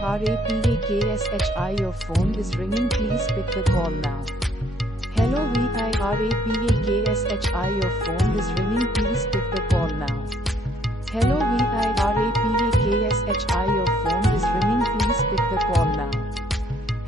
VIRAPAKSHI your phone is ringing please pick the call now. Hello VIRAPAKSHI your phone is ringing please pick the call now. Hello VIRAPAKSHI your phone is ringing please pick the call now.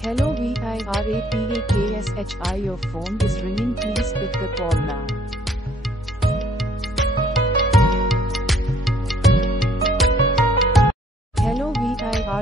Hello VIRAPAKSHI your phone is ringing please pick the call now.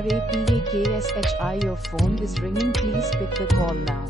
VIRAPAKSHI your phone is ringing please pick the call now.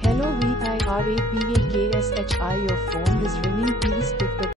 Hello VIRAPAKSHI your phone is ringing please pick